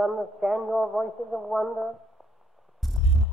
understand your voices of wonder?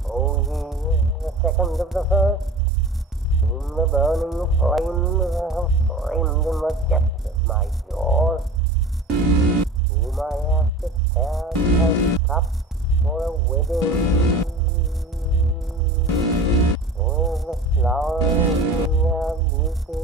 O ye, the second of the first, whom the burning flames have framed in the depths of my jaws, whom I have prepared as cups for a wedding. Oh, the flowers in their beauty,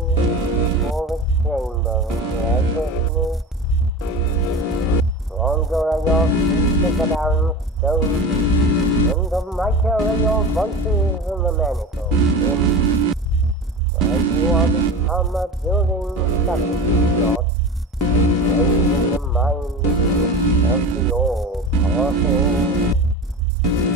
for the chamber of their. Stronger are your the barren stone, and the mightier are your voices than the manifold wind. For you are become a building substitute, raising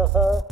of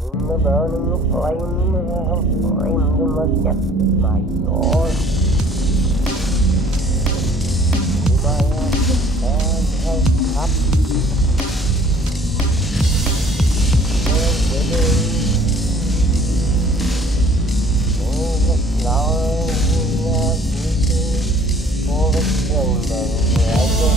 the burning flames have framed in depths of my doors.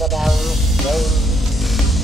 The barren stone,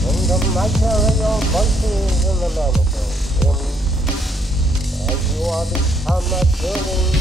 and the mightier are your voices in the manifold wind. As you are become a building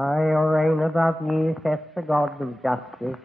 I reign above ye, saith the God of justice,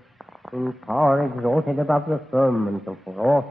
in power exalted above the firmament of wrath,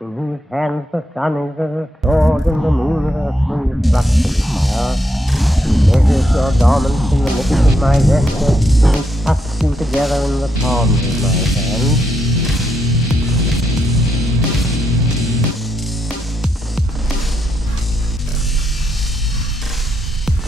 in whose hands the sun is as a sword and the moon as a smooth of fire. He measures your garments in the midst of my vesture, and cuts you together in the palms of my hand.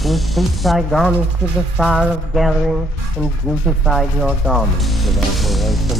Whose I garnished with the fire of gathering, and beautified your garments with admiration.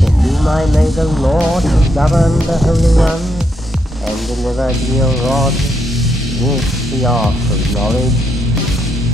To I a law to govern the holy ones, and delivered ye a rod with the ark of knowledge.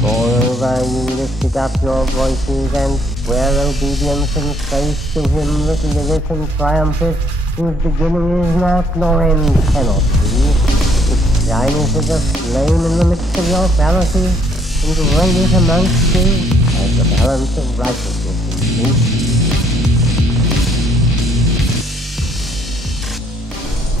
Moreover, you lifted up your voices and swear obedience and faith to him that liveth and triumpheth, whose beginning is not, nor end cannot be. It shineth as a flame in the midst of your palaces, and reigneth amongst you as the balance of righteousness and truth.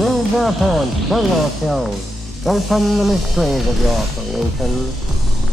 Move therefore and show yourselves. Open the mysteries of your creation.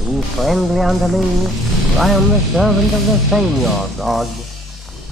Be friendly unto me, for I am the servant of the same your God,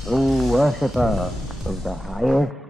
true worshipper of the highest